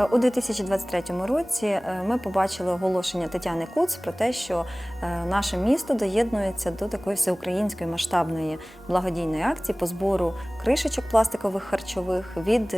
Е, У 2023 році е, ми побачили оголошення Тетяни Куц про те, що е, наше місто доєднується до такої всеукраїнської масштабної благодійної акції по збору кришечок пластикових харчових від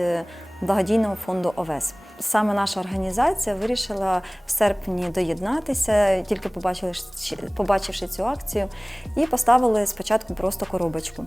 благодійного фонду ОВЕС. Саме наша організація вирішила в серпні доєднатися, тільки побачили, побачивши цю акцію, і поставили спочатку просто коробочку.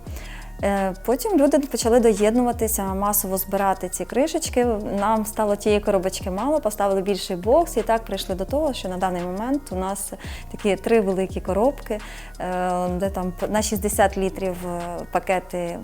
Е, Потім люди почали доєднуватися, масово збирати ці кришечки. Нам стало тієї коробочки мало, поставили більший бокс, і так прийшли до того, що на даний момент у нас такі три великі коробки, е, де там на 60 літрів е, пакети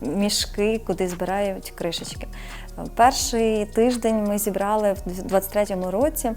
мішки, куди збирають кришечки. Перший тиждень ми зібрали в 23-му році.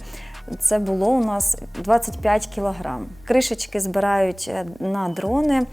Це було у нас 25 кілограм. Кришечки збирають е, на дрони, е,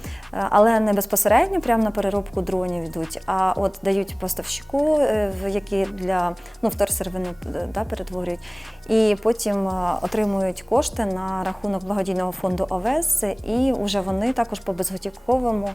але не безпосередньо прямо на переробку дронів йдуть, а от дають поставщику, е, які для ну, вторсировини е, да, перетворюють, і потім отримують кошти на рахунок благодійного фонду ОВЕС, і вже вони також по безготівковому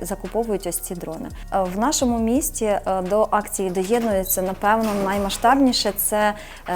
закуповують ось ці дрони. В нашому місті до акції доєднується напевно наймасштабніше це е,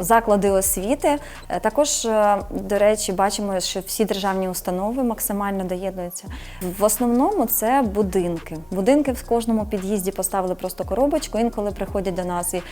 заклади освіти. Е, Також, е, до речі, бачимо, що всі державні установи максимально доєднуються. В основному це будинки. Будинки в кожному під'їзді поставили просто коробочку. Інколи приходять до нас і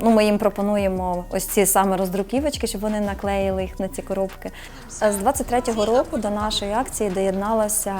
ну, ми їм пропонуємо ось ці саме роздруківочки, щоб вони наклеїли їх на ці коробки. З 23-го року до нашої акції доєдналася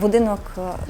будинок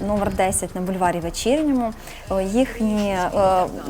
номер 10 на бульварі Вечірньому. Їхні е,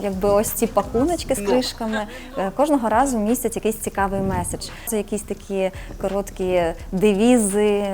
якби ось ці пакуночки з кришками е, кожного разу містять якийсь цікавий меседж. Це якісь такі короткі девізи,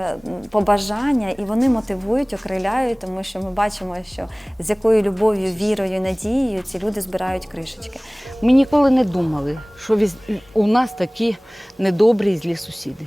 побажання, і вони мотивують, окриляють, тому що ми бачимо, що з якою любов'ю, вірою, надією ці люди збирають кришечки. Ми ніколи не думали, що віз- у нас такі недобрі і злі сусіди.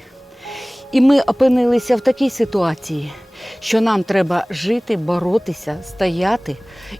І ми опинилися в такій ситуації, що нам треба жити, боротися, стояти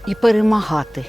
і перемагати.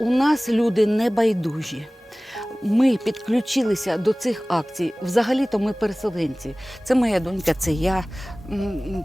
У нас люди не байдужі. Ми підключилися до цих акцій. Взагалі-то ми переселенці. Це моя донька, це я,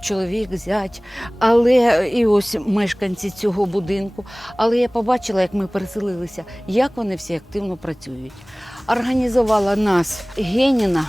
чоловік, зять, але і ось мешканці цього будинку. Але я побачила, як ми переселилися, як вони всі активно працюють. Організувала нас Геніна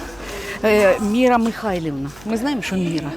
е, Міра Михайлівна. Ми знаємо, що Міра.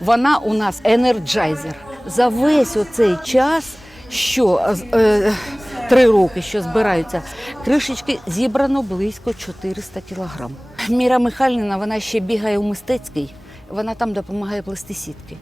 Вона у нас енерджайзер. За весь оцей час, що е, три роки, що збираються кришечки, зібрано близько 400 кілограм. Міра Михайлівна, вона ще бігає у мистецький, вона там допомагає плести сітки.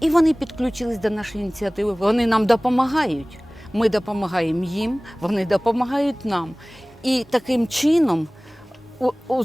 І вони підключились до нашої ініціативи. Вони нам допомагають. Ми допомагаємо їм, вони допомагають нам. І таким чином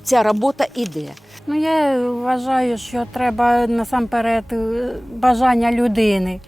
ця робота іде. Ну, я вважаю, що треба насамперед е, бажання людини,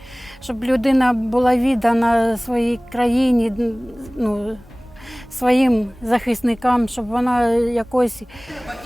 щоб людина була віддана своїй країні, ну, своїм захисникам, щоб вона якось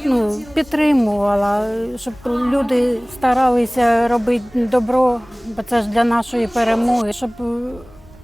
ну, підтримувала, щоб люди старалися робити добро, бо це ж для нашої перемоги, щоб е,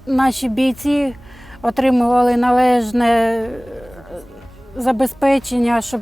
наші бійці отримували належне е, забезпечення, щоб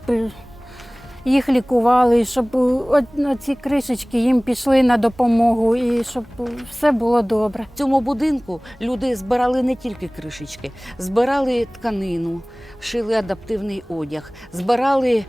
їх лікували, щоб от- ці кришечки їм пішли на допомогу і щоб все було добре. В цьому будинку люди збирали не тільки кришечки, збирали тканину, шили адаптивний одяг, збирали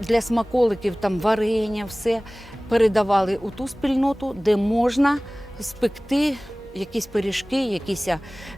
для смаколиків там варення, все передавали у ту спільноту, де можна спекти якісь пиріжки, якісь,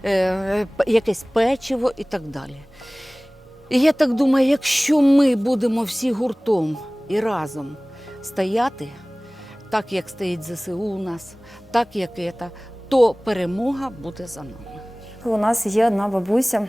е, якесь печиво і так далі. І я так думаю, якщо ми будемо всі гуртом і разом стояти, так як стоїть ЗСУ у нас, так як це, то перемога буде за нами. У нас є одна бабуся,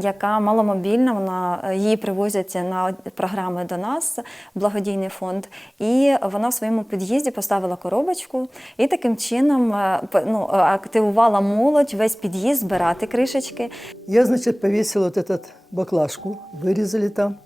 яка маломобільна, вона е, її привозять на програми до нас, благодійний фонд, і вона в своєму під'їзді поставила коробочку і таким чином е, п- ну, е, активувала молодь весь під'їзд збирати кришечки. Я, значит, повесил вот этот баклажку, вырезали там.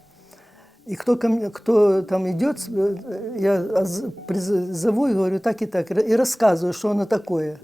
И кто, ко мне, кто там идет, э, я оз- приз- зову и говорю так и так, и рассказываю, что оно такое,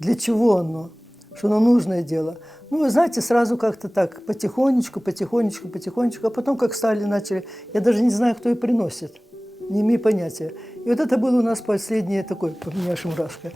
для чего оно, Что оно нужное дело. Ну, вы знаете, сразу как-то так, потихонечку, потихонечку, потихонечку, а потом как стали, начали, я даже не знаю, кто и приносит, не имею понятия. И вот это было у нас последнее такое, у меня шмурашка.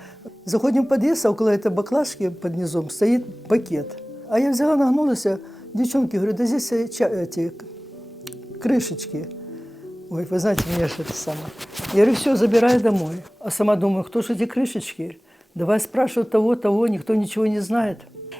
Заходим в подъезд, а около этой баклажки под низом стоит пакет. А я взяла, нагнулась, Девчонки, говорю, да здесь э, эти крышечки. Ой, вы знаете, мне же это самое. Я говорю, все, забирай домой. А сама думаю, кто же эти крышечки? Давай спрашивать того, того, никто ничего не знает.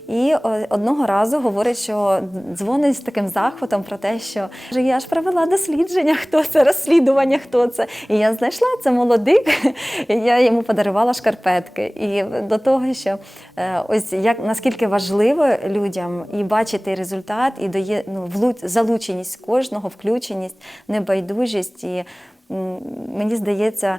І одного разу говорить, що дзвонить з таким захватом про те, що я ж провела дослідження, хто це, розслідування, хто це. І я знайшла це молодик, і я йому подарувала шкарпетки. І до того, що е, ось як наскільки важливо людям і бачити результат, і дає ну, залученість кожного, включеність, небайдужість і. М, Мені здається,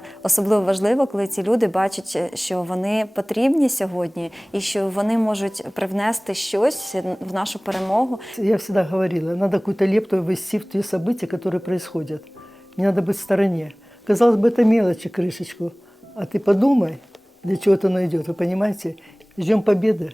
особливо важливо, коли ці люди бачать, що вони потрібні сьогодні, і що вони можуть привнести щось в нашу перемогу. Я всегда говорила, надо какую-то лепту ввести в те события, которые происходят. Не надо быть в стороне. Казалось бы, это мелочи, крышечку. А ты подумай, для чего это оно идет, вы понимаете? Ждем победы,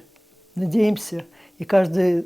надеемся. И каждый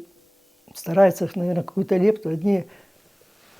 старается, наверное, какую-то лепту. Одни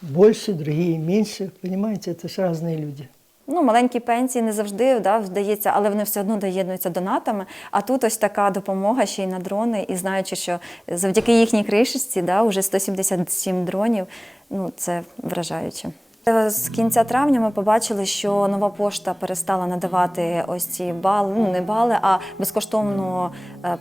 больше, другие меньше. Понимаете, это же разные люди. Ну, маленькі пенсії не завжди да, вдається, але вони все одно доєднуються донатами. А тут ось така допомога ще й на дрони, і знаючи, що завдяки їхній кришечці да, вже 177 дронів, ну це вражаюче. Е, З кінця травня ми побачили, що нова пошта перестала надавати ось ці бали, ну не бали, а безкоштовну е,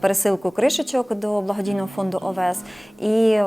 пересилку кришечок до благодійного фонду ОВЕС. І е,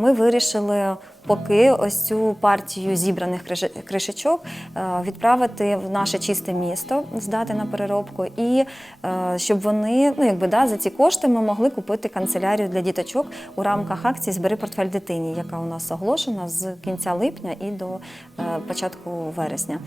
ми вирішили поки ось цю партію зібраних кришечок е, відправити в наше чисте місто, здати на переробку, і е, щоб вони, ну якби да, за ці кошти ми могли купити канцелярію для діточок у рамках акції Збери портфель дитині, яка у нас оголошена з кінця липня і до е, початку вересня.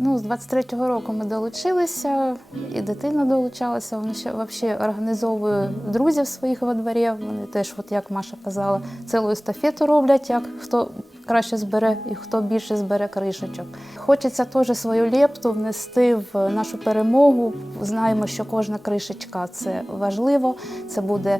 Ну, з 23-го року ми долучилися, і дитина долучалася. Вона ще взагалі організовує друзів своїх во дворі. Вони теж, от як Маша казала, цілу естафету роблять, як хто краще збере і хто більше збере кришечок. Хочеться теж свою лепту внести в нашу перемогу. Знаємо, що кожна кришечка це важливо. Це буде.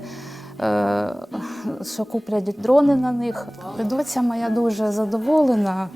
е, Що куплять дрони на них. Доця моя дуже задоволена.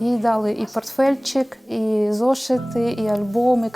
Їй дали і портфельчик, і зошити, і альбом, і,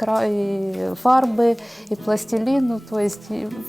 фарби, і пластилін. Ну, тобто,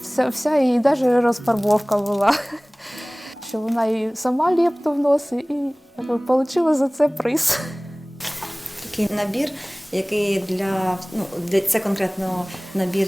вся, вся і навіть розфарбовка була. Що вона і сама лепту вносить, і отримала за це приз. Такий набір, який для ну це конкретно набір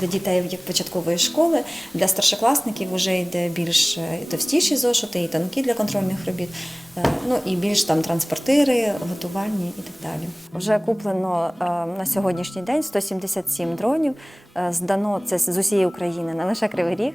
для дітей початкової школи. Для старшокласників вже йде більш е, товстіші зошити, і тонкі для контрольних робіт. Е, Ну і більш там транспортири, готувальні і так далі. Вже куплено е, на сьогоднішній день 177 дронів. Е, Здано це з усієї України, не лише Кривий Ріг.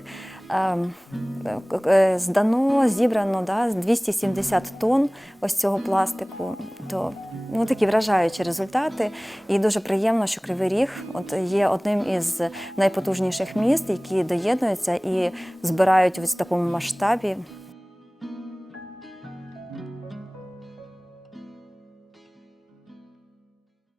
Здано, зібрано да, 270 тонн ось цього пластику. То ну, такі вражаючі результати. І дуже приємно, що Кривий Ріг от, є одним із найпотужніших міст, які доєднуються і збирають в такому масштабі